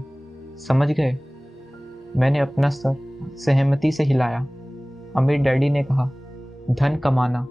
समझ गए? मैंने अपना सर सहमति से हिलाया। अमीर डैडी ने कहा, धन कमाना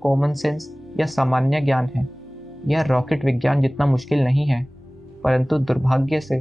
कॉमन सेंस या सामान्य ज्ञान है। यह रॉकेट विज्ञान जितना मुश्किल नहीं है। परंतु दुर्भाग्य से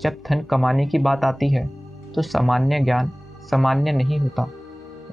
जब धन कमाने की बात आती है तो सामान्य ज्ञान सामान्य नहीं होता।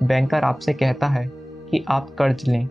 बैंकर आपसे कहता है कि आप कर्ज लें।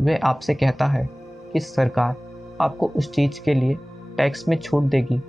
वह आपसे कहता है कि सरकार आपको उस चीज़ के लिए टैक्स में छूट देगी,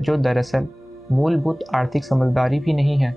जो दरअसल मूलभूत आर्थिक समझदारी भी नहीं है।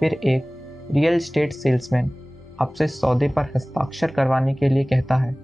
फिर एक रियल स्टेट सेल्समैन आपसे सौदे पर हस्ताक्षर करवाने के लिए कहता है,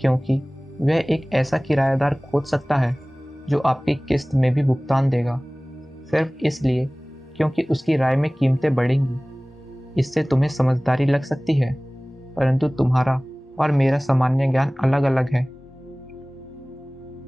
क्योंकि वह एक ऐसा किराएदार खोज सकता है जो आपकी किस्त में भी भुगतान देगा। सिर्फ़ इसलिए क्योंकि उसकी राय में कीमतें बढ़ेंगी। इससे तुम्हें समझदारी लग सकती है, परंतु तुम्हारा और मेरा सामान्य ज्ञान अलग अलग है।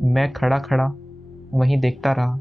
मैं खड़ा खड़ा वहीं देखता रहा।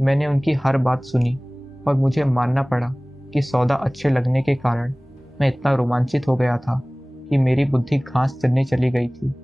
मैंने उनकी हर बात सुनी और मुझे मानना पड़ा कि सौदा अच्छे लगने के कारण मैं इतना रोमांचित हो गया था कि मेरी बुद्धि घास चलने चली गई थी।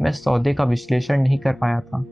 मैं सौदे का विश्लेषण नहीं कर पाया था।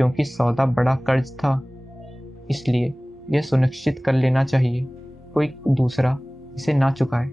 क्योंकि सौदा बड़ा कर्ज था। इसलिए यह सुनिश्चित कर लेना चाहिए, कोई दूसरा इसे ना चुकाए।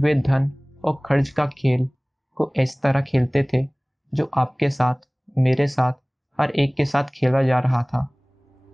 वे धन और खर्च का खेल को इस तरह खेलते थे, जो आपके साथ, मेरे साथ, हर एक के साथ खेला जा रहा था।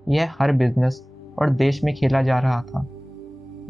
यह हर बिज़नेस और देश में खेला जा रहा था।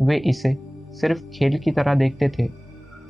वे इसे सिर्फ़ खेल की तरह देखते थे।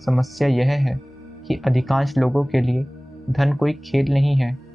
समस्या यह है कि अधिकांश लोगों के लिए धन कोई खेल नहीं है।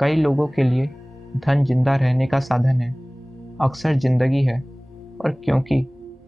कई लोगों के लिए धन ज़िंदा रहने का साधन है, अक्सर ज़िंदगी है। और क्योंकि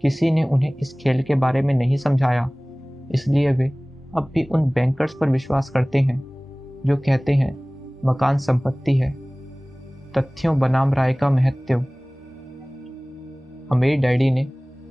किसी ने उन्हें इस खेल के बारे में नहीं समझाया, इसलिए वे अब भी उन बैंकर्स पर विश्वास करते हैं, जो कहते हैं, मकान संपत्ति है, तथ्यों बनाम राय का महत्व। अमीर डैडी ने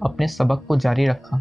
अपने सबक को जारी रखा,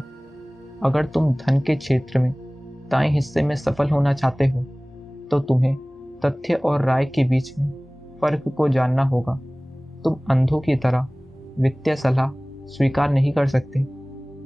अगर तुम धन के क्षेत्र में दाएँ हिस्से में सफल होना चाहते हो तो तुम्हें तथ्य और राय के बीच में फ़र्क को जानना होगा। तुम अंधों की तरह वित्तीय सलाह स्वीकार नहीं कर सकते।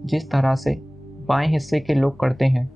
जिस तरह से बाएँ हिस्से के लोग करते हैं,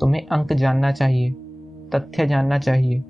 तुम्हें अंक जानना चाहिए, तथ्य जानना चाहिए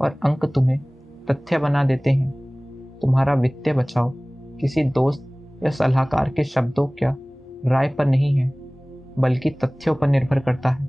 और अंक तुम्हें तथ्य बना देते हैं। तुम्हारा वित्तीय बचाव किसी दोस्त या सलाहकार के शब्दों क्या राय पर नहीं है, बल्कि तथ्यों पर निर्भर करता है।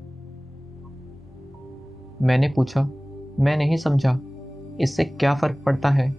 मैंने पूछा मैं नहीं समझा, इससे क्या फ़र्क पड़ता है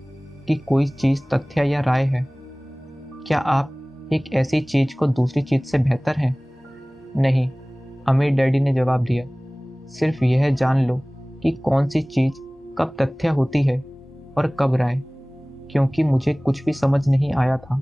कि कोई चीज़ तथ्य या राय है? क्या आप एक ऐसी चीज़ को दूसरी चीज़ से बेहतर हैं? नहीं अमीर डैडी ने जवाब दिया, सिर्फ़ यह जान लो कि कौन सी चीज़ कब तथ्य होती है और कब राय, क्योंकि मुझे कुछ भी समझ नहीं आया था,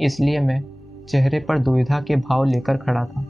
इसलिए मैं चेहरे पर दुविधा के भाव लेकर खड़ा था।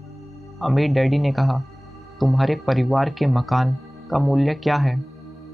अमीर डैडी ने कहा, तुम्हारे परिवार के मकान का मूल्य क्या है?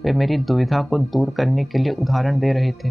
वे मेरी दुविधा को दूर करने के लिए उदाहरण दे रहे थे।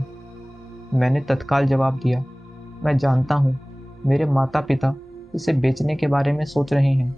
मैंने तत्काल जवाब दिया, मैं जानता हूँ, मेरे माता पिता इसे बेचने के बारे में सोच रहे हैं।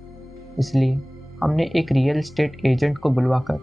इसलिए हमने एक रियल एस्टेट एजेंट को बुलवाकर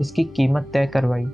इसकी कीमत तय करवाई।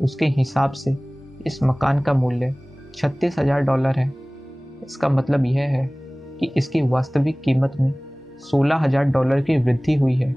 उसके हिसाब से इस मकान का मूल्य छत्तीस हज़ार डॉलर है। इसका मतलब यह है कि इसकी वास्तविक कीमत में सोलह हज़ार डॉलर की वृद्धि हुई है,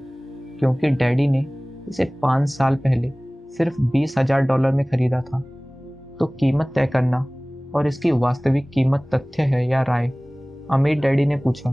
क्योंकि डैडी ने इसे पाँच साल पहले सिर्फ़ बीस हज़ार डॉलर में खरीदा था। तो कीमत तय करना और इसकी वास्तविक कीमत तथ्य है या राय? अमीर डैडी ने पूछा।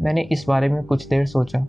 मैंने इस बारे में कुछ देर सोचा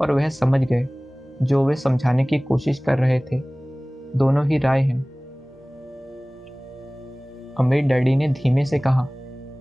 और वह समझ गए जो वे समझाने की कोशिश कर रहे थे। दोनों ही राय हैं। अमीर डैडी ने धीमे से कहा,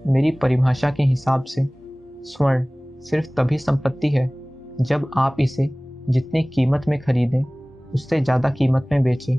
मेरी परिभाषा के हिसाब से स्वर्ण सिर्फ़ तभी संपत्ति है जब आप इसे जितनी कीमत में खरीदें उससे ज़्यादा कीमत में बेचें।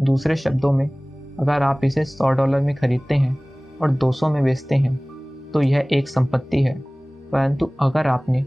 दूसरे शब्दों में, अगर आप इसे 100 डॉलर में खरीदते हैं और 200 में बेचते हैं तो यह एक संपत्ति है। परंतु अगर आपने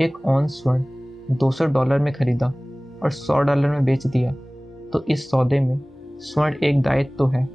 एक ऑन स्वर्ण 200 डॉलर में खरीदा और 100 डॉलर में बेच दिया तो इस सौदे में स्वर्ण एक दायित्व तो है।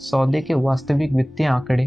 सौदे के वास्तविक वित्तीय आंकड़े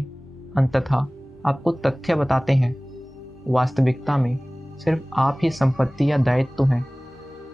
अंततः आपको तथ्य बताते हैं। वास्तविकता में सिर्फ़ आप ही संपत्ति या दायित्व तो हैं,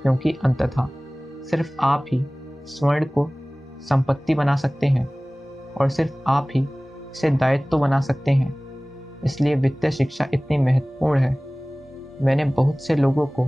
क्योंकि अंततः सिर्फ़ आप ही स्वर्ण को संपत्ति बना सकते हैं और सिर्फ़ आप ही इसे दायित्व तो बना सकते हैं। इसलिए वित्तीय शिक्षा इतनी महत्वपूर्ण है। मैंने बहुत से लोगों को,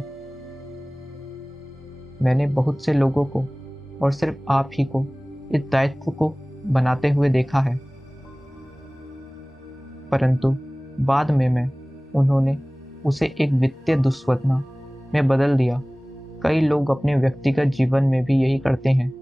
मैंने बहुत से लोगों को और सिर्फ़ आप ही को इस दायित्व को बनाते हुए देखा है। परंतु बाद में मैं, उन्होंने उसे एक वित्तीय दुस्वतना में बदल दिया। कई लोग अपने व्यक्तिगत जीवन में भी यही करते हैं।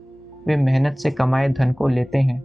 वे मेहनत से कमाए धन को लेते हैं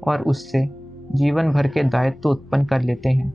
और उससे जीवन भर के दायित्व उत्पन्न कर लेते हैं।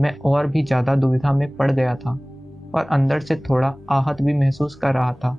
मैं और भी ज़्यादा दुविधा में पड़ गया था और अंदर से थोड़ा आहत भी महसूस कर रहा था।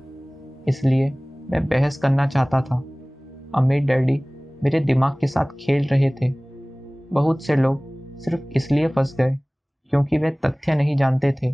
इसलिए मैं बहस करना चाहता था। अमीर डैडी मेरे दिमाग के साथ खेल रहे थे। बहुत से लोग सिर्फ़ इसलिए फंस गए क्योंकि वे तथ्य नहीं जानते थे।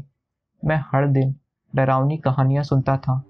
मैं हर दिन डरावनी कहानियाँ सुनता था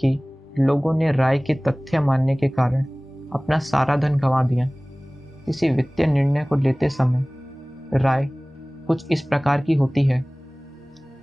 कि लोगों ने राय के तथ्य मानने के कारण अपना सारा धन गंवा दिया। किसी वित्तीय निर्णय को लेते समय राय कुछ इस प्रकार की होती है।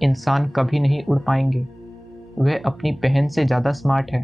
इंसान कभी नहीं उड़ पाएँगे। वह अपनी बहन से ज़्यादा स्मार्ट है।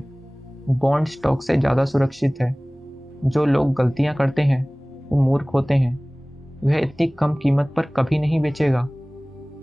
बॉन्ड स्टॉक से ज़्यादा सुरक्षित है। जो लोग गलतियाँ करते हैं, वो मूर्ख होते हैं। वह इतनी कम कीमत पर कभी नहीं बेचेगा।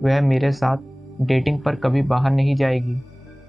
वह मेरे साथ डेटिंग पर कभी बाहर नहीं जाएगी।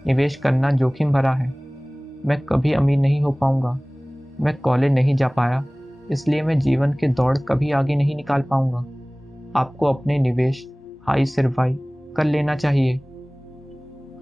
निवेश करना जोखिम भरा है। मैं कभी अमीर नहीं हो पाऊँगा। मैं कॉलेज नहीं जा पाया, इसलिए मैं जीवन के दौड़ कभी आगे नहीं निकाल पाऊँगा। आपको अपने निवेश, हाई सिरवाई कर लेना चाहिए।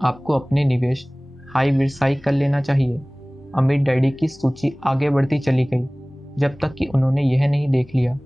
आपको अपने निवेश, हाई विरसाई कर लेना चाहिए। अमीर डैडी की सूची आगे बढ़ती चली गई, जब तक कि उन्होंने यह नहीं देख लिया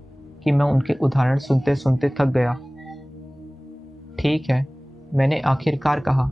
कि मैं उनके उदाहरण सुनते सुनते थक गया। ठीक है मैंने आखिरकार कहा,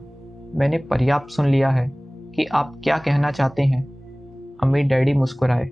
मैंने पर्याप्त सुन लिया है कि आप क्या कहना चाहते हैं। अम्मी डैडी मुस्कुराए।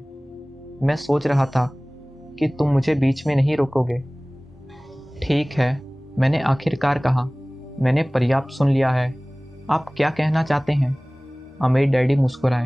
मैं सोच रहा था कि तुम मुझे बीच में नहीं रोकोगे। ठीक है, मैंने आखिरकार कहा, मैंने पर्याप्त सुन लिया है। आप क्या कहना चाहते हैं? अमीर डैडी मुस्कुराए।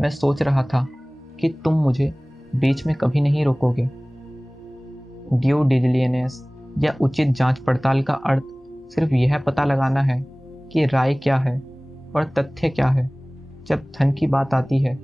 मैं सोच रहा था कि तुम मुझे बीच में कभी नहीं रोकोगे। ड्यू डिजलियनेस या उचित जाँच पड़ताल का अर्थ सिर्फ़ यह पता लगाना है कि राय क्या है और तथ्य क्या है। जब धन की बात आती है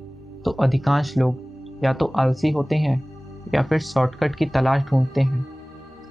तो अधिकांश लोग या तो आलसी होते हैं या फिर शॉर्टकट की तलाश ढूंढते हैं।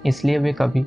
इसलिए वे कभी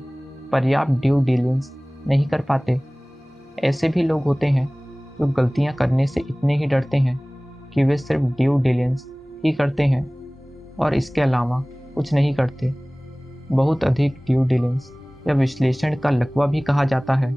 पर्याप्त ड्यू डिलिजेंस नहीं कर पाते। ऐसे भी लोग होते हैं जो गलतियाँ करने से इतने ही डरते हैं कि वे सिर्फ़ ड्यू डिलिजेंस ही करते हैं और इसके अलावा कुछ नहीं करते। बहुत अधिक ड्यू डिलिजेंस या विश्लेषण का लकवा भी कहा जाता है।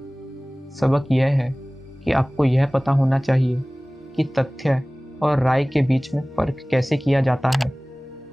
सबक यह है कि आपको यह पता होना चाहिए कि तथ्य और राय के बीच में फ़र्क कैसे किया जाता है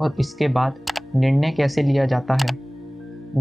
और इसके बाद निर्णय कैसे लिया जाता है।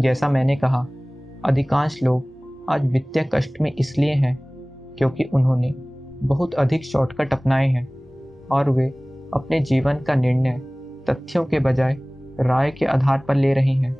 जैसा मैंने कहा, अधिकांश लोग आज वित्तीय कष्ट में इसलिए हैं क्योंकि उन्होंने बहुत अधिक शॉर्टकट अपनाए हैं और वे अपने जीवन का निर्णय तथ्यों के बजाय राय के आधार पर ले रहे हैं।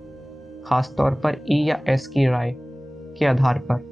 खासतौर पर ई या एस की राय के आधार पर।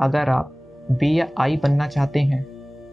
अगर आप बी या आई बनना चाहते हैं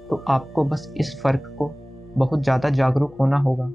तो आपको बस इस फ़र्क को बहुत ज़्यादा जागरूक होना होगा।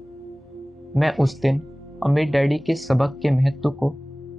मैं उस दिन अमीर डैडी के सबक के महत्व को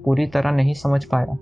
पूरी तरह नहीं समझ पाया,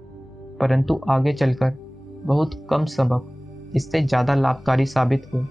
परंतु आगे चलकर बहुत कम सबक इससे ज़्यादा लाभकारी साबित हुए।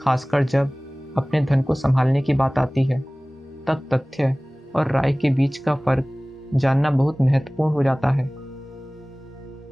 खासकर जब अपने धन को संभालने की बात आती है, तब तथ्य और राय के बीच का फ़र्क जानना बहुत महत्वपूर्ण हो जाता है।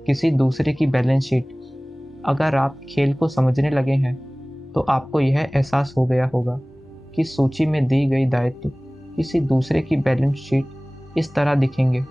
किसी दूसरे की बैलेंस शीट, अगर आप खेल को समझने लगे हैं तो आपको यह एहसास हो गया होगा कि सूची में दी गई दायित्व किसी दूसरे की बैलेंस शीट इस तरह दिखेंगे।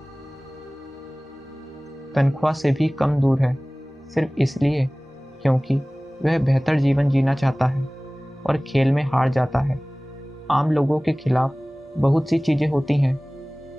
तनख्वाह से भी कम दूर है, सिर्फ़ इसलिए क्योंकि वह बेहतर जीवन जीना चाहता है और खेल में हार जाता है। आम लोगों के खिलाफ बहुत सी चीज़ें होती हैं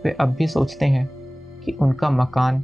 वे अब भी सोचते हैं कि उनका मकान,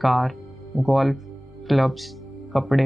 कार गोल्फ क्लब्स कपड़े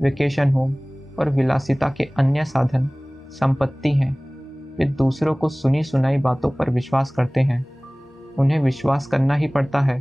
वेकेशन होम और विलासिता के अन्य साधन, संपत्ति हैं। वे दूसरों को सुनी सुनाई बातों पर विश्वास करते हैं। उन्हें विश्वास करना ही पड़ता है,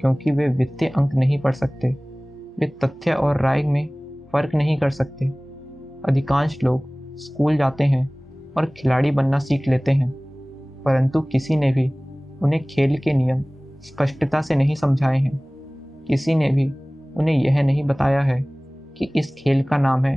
क्योंकि वे वित्तीय अंक नहीं पढ़ सकते। वे तथ्य और राय में फ़र्क नहीं कर सकते। अधिकांश लोग स्कूल जाते हैं और खिलाड़ी बनना सीख लेते हैं, परंतु किसी ने भी उन्हें खेल के नियम स्पष्टता से नहीं समझाए हैं। किसी ने भी उन्हें यह नहीं बताया है कि इस खेल का नाम है,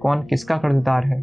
कौन किसका कर्जदार है,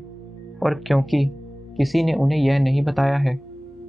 और क्योंकि किसी ने उन्हें यह नहीं बताया है,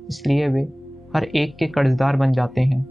इसलिए वे हर एक के कर्जदार बन जाते हैं।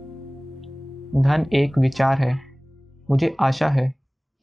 धन एक विचार है। मुझे आशा है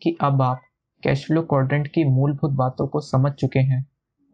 कि अब आप कैश फ्लो क्वाड्रेंट की मूलभूत बातों को समझ चुके हैं,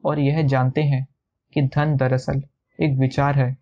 और यह जानते हैं कि धन दरअसल एक विचार है।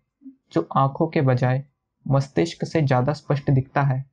जो आँखों के बजाय मस्तिष्क से ज़्यादा स्पष्ट दिखता है।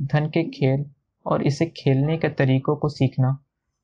धन के खेल और इसे खेलने के तरीकों को सीखना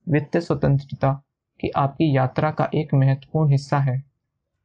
वित्तीय स्वतंत्रता की आपकी यात्रा का एक महत्वपूर्ण हिस्सा है।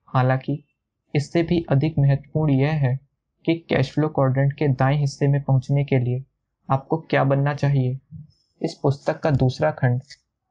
हालाँकि, इससे भी अधिक महत्वपूर्ण यह है कि कैश फ्लो क्वाड्रेंट के दाएँ हिस्से में पहुँचने के लिए आपको क्या बनना चाहिए। इस पुस्तक का दूसरा खंड,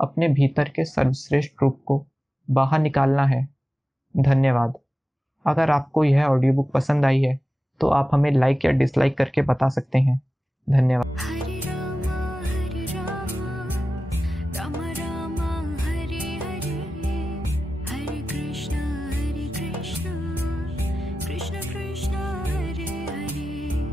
अपने भीतर के सर्वश्रेष्ठ रूप को बाहर निकालना है। धन्यवाद। अगर आपको यह ऑडियो बुक पसंद आई है तो आप हमें लाइक या डिसलाइक करके बता सकते हैं। धन्यवाद।